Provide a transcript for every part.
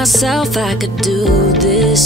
myself I could do this.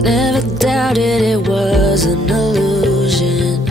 Never doubted it was an illusion.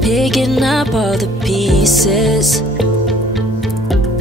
Picking up all the pieces.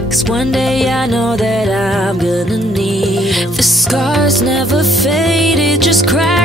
Cause one day I know that I'm gonna need. The scars never faded, just cracked.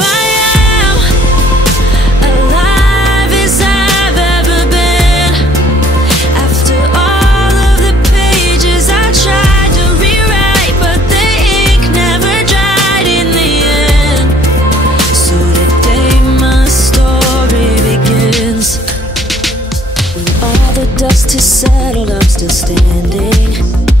dust has settled, I'm still standing.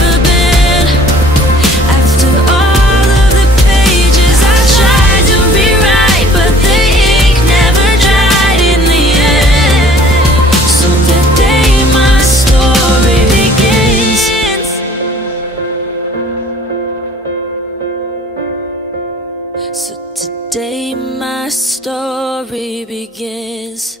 day my story begins.